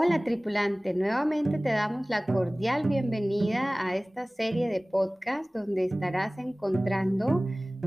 Hola tripulante, nuevamente te damos la cordial bienvenida a esta serie de podcast donde estarás encontrando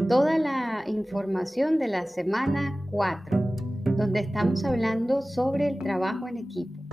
toda la información de la semana 4, donde estamos hablando sobre el trabajo en equipo.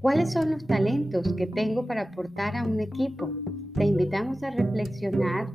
¿Cuáles son los talentos que tengo para aportar a un equipo? Te invitamos a reflexionar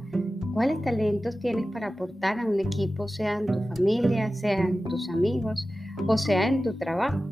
cuáles talentos tienes para aportar a un equipo, sea en tu familia, sea en tus amigos o sea en tu trabajo.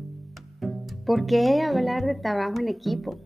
¿Por qué hablar de trabajo en equipo?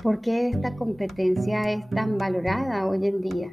¿Por qué esta competencia es tan valorada hoy en día?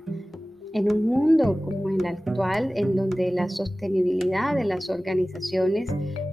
En un mundo como el actual, en donde la sostenibilidad de las organizaciones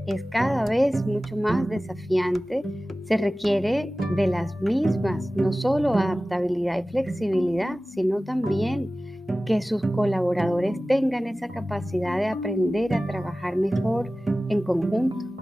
es cada vez mucho más desafiante, se requiere de las mismas, no solo adaptabilidad y flexibilidad, sino también que sus colaboradores tengan esa capacidad de aprender a trabajar mejor en conjunto.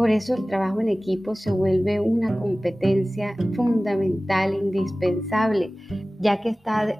Por eso el trabajo en equipo se vuelve una competencia fundamental, indispensable, ya que está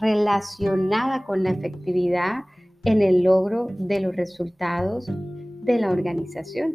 relacionada con la efectividad en el logro de los resultados de la organización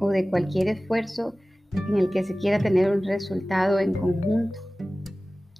o de cualquier esfuerzo en el que se quiera tener un resultado en conjunto.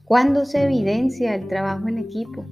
¿Cuándo se evidencia el trabajo en equipo?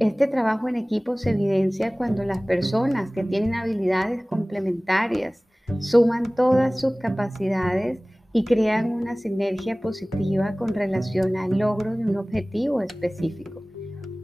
Este trabajo en equipo se evidencia cuando las personas que tienen habilidades complementarias suman todas sus capacidades y crean una sinergia positiva con relación al logro de un objetivo específico.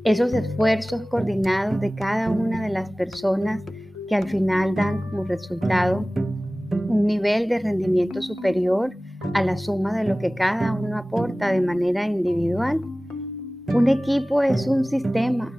Esos esfuerzos coordinados de cada una de las personas que al final dan como resultado un nivel de rendimiento superior a la suma de lo que cada uno aporta de manera individual un equipo es un sistema.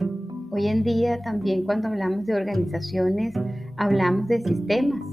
Hoy en día también cuando hablamos de organizaciones hablamos de sistemas.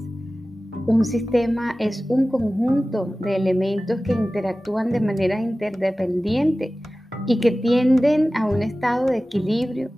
Un sistema es un conjunto de elementos que interactúan de manera interdependiente y que tienden a un estado de equilibrio.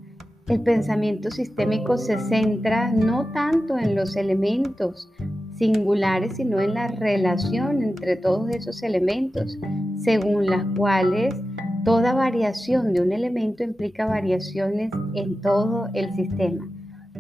El pensamiento sistémico se centra no tanto en los elementos singulares, sino en la relación entre todos esos elementos, según las cuales Toda variación de un elemento implica variaciones en todo el sistema.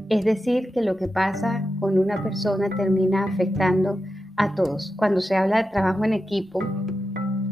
Es decir, que lo que pasa con una persona termina afectando a todos. Cuando se habla de trabajo en equipo,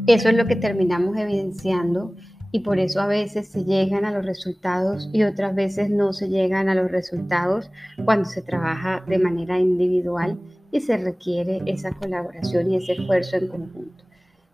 eso es lo que terminamos evidenciando y por eso a veces se llegan a los resultados y otras veces no se llegan a los resultados cuando se trabaja de manera individual y se requiere esa colaboración y ese esfuerzo en conjunto.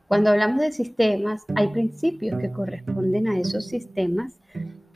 Cuando hablamos de sistemas, hay principios que corresponden a esos sistemas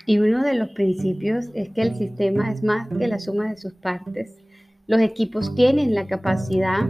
y uno de los principios es que el sistema es más que la suma de sus partes. Los equipos tienen la capacidad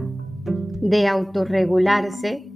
de autorregularse,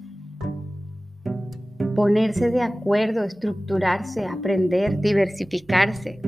ponerse de acuerdo, estructurarse, aprender, diversificarse.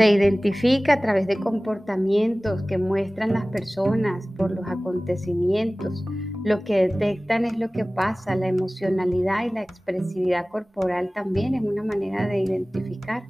Se identifica a través de comportamientos que muestran las personas por los acontecimientos, lo que detectan es lo que pasa, la emocionalidad y la expresividad corporal también es una manera de identificar.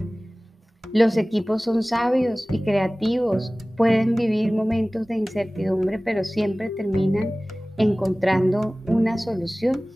Los equipos son sabios y creativos, pueden vivir momentos de incertidumbre, pero siempre terminan encontrando una solución.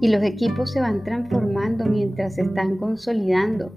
Y los equipos se van transformando mientras se están consolidando.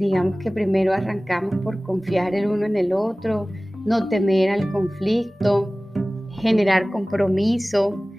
Digamos que primero arrancamos por confiar el uno en el otro, no temer al conflicto, generar compromiso,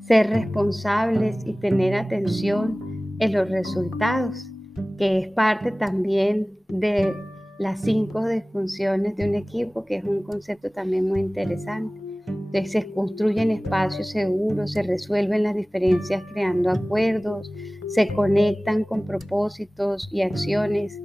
ser responsables y tener atención en los resultados, que es parte también de las cinco disfunciones de un equipo, que es un concepto también muy interesante. Entonces se construyen espacios seguros, se resuelven las diferencias creando acuerdos, se conectan con propósitos y acciones,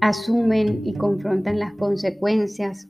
asumen y confrontan las consecuencias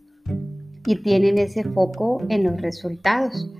y tienen ese foco en los resultados.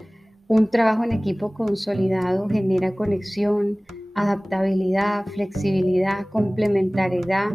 Un trabajo en equipo consolidado genera conexión, adaptabilidad, flexibilidad, complementariedad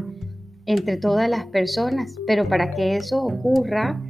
entre todas las personas, pero para que eso ocurra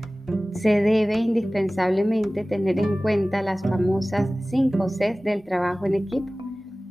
se debe indispensablemente tener en cuenta las famosas 5 Cs del trabajo en equipo.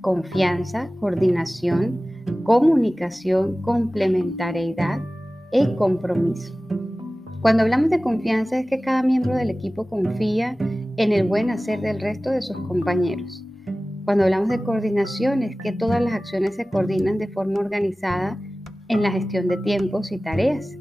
Confianza, coordinación, comunicación, complementariedad y compromiso. Cuando hablamos de confianza es que cada miembro del equipo confía en el buen hacer del resto de sus compañeros. Cuando hablamos de coordinación es que todas las acciones se coordinan de forma organizada en la gestión de tiempos y tareas.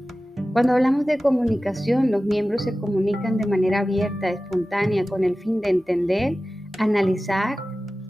Cuando hablamos de comunicación, los miembros se comunican de manera abierta, espontánea, con el fin de entender, analizar,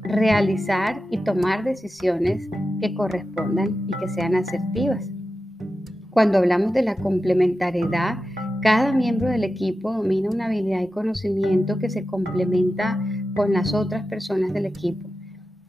realizar y tomar decisiones que correspondan y que sean asertivas. Cuando hablamos de la complementariedad, cada miembro del equipo domina una habilidad y conocimiento que se complementa con las otras personas del equipo.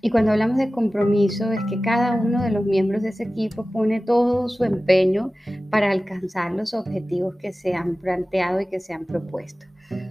Y cuando hablamos de compromiso es que cada uno de los miembros de ese equipo pone todo su empeño para alcanzar los objetivos que se han planteado y que se han propuesto.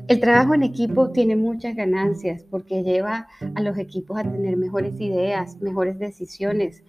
El trabajo en equipo tiene muchas ganancias porque lleva a los equipos a tener mejores ideas, mejores decisiones,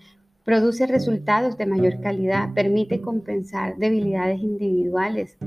produce resultados de mayor calidad, permite compensar debilidades individuales,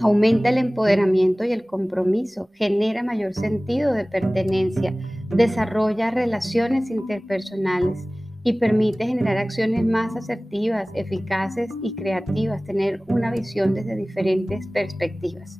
aumenta el empoderamiento y el compromiso, genera mayor sentido de pertenencia, desarrolla relaciones interpersonales y permite generar acciones más asertivas, eficaces y creativas, tener una visión desde diferentes perspectivas.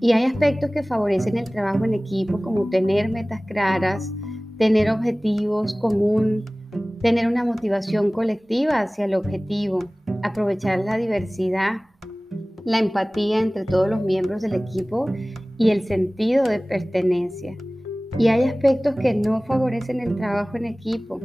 Y hay aspectos que favorecen el trabajo en equipo, como tener metas claras, tener objetivos comunes, tener una motivación colectiva hacia el objetivo, aprovechar la diversidad, la empatía entre todos los miembros del equipo y el sentido de pertenencia. Y hay aspectos que no favorecen el trabajo en equipo.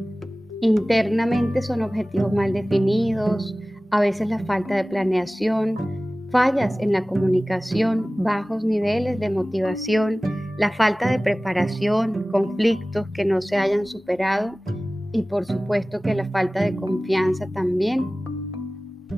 Internamente son objetivos mal definidos, a veces la falta de planeación, fallas en la comunicación, bajos niveles de motivación, la falta de preparación, conflictos que no se hayan superado y por supuesto que la falta de confianza también.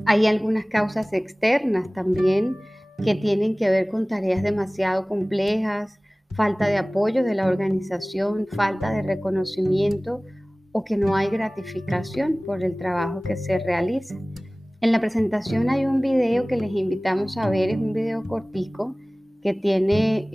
Hay algunas causas externas también que tienen que ver con tareas demasiado complejas, falta de apoyo de la organización, falta de reconocimiento o que no hay gratificación por el trabajo que se realiza. En la presentación hay un video que les invitamos a ver, es un video cortico que tiene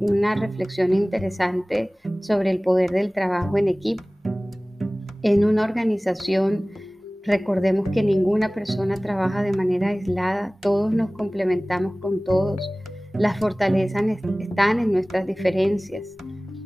una reflexión interesante sobre el poder del trabajo en equipo. En una organización, recordemos que ninguna persona trabaja de manera aislada, todos nos complementamos con todos. Las fortalezas están en nuestras diferencias,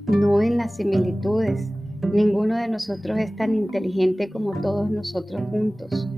no en las similitudes. Ninguno de nosotros es tan inteligente como todos nosotros juntos.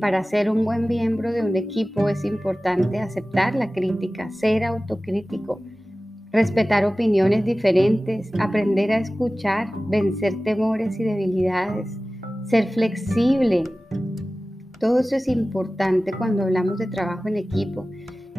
para ser un buen miembro de un equipo es importante aceptar la crítica, ser autocrítico, respetar opiniones diferentes, aprender a escuchar, vencer temores y debilidades, ser flexible. Todo eso es importante cuando hablamos de trabajo en equipo.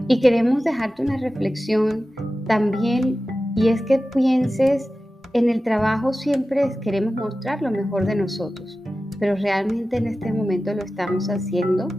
Y queremos dejarte una reflexión también, y es que pienses en el trabajo siempre queremos mostrar lo mejor de nosotros, pero realmente en este momento lo estamos haciendo.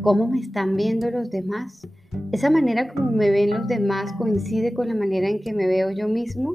¿Cómo me están viendo los demás? ¿Esa manera como me ven los demás coincide con la manera en que me veo yo mismo?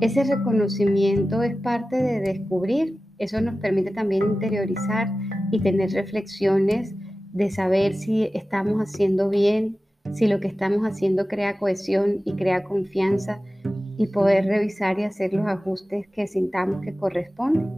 Ese reconocimiento es parte de descubrir. Eso nos permite también interiorizar y tener reflexiones de saber si estamos haciendo bien, si lo que estamos haciendo crea cohesión y crea confianza y poder revisar y hacer los ajustes que sintamos que corresponden.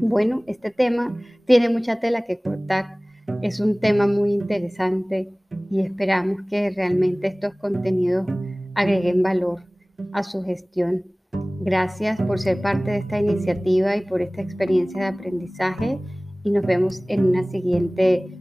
Bueno, este tema tiene mucha tela que cortar, es un tema muy interesante y esperamos que realmente estos contenidos agreguen valor a su gestión. Gracias por ser parte de esta iniciativa y por esta experiencia de aprendizaje y nos vemos en una siguiente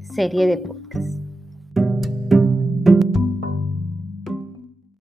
serie de podcasts.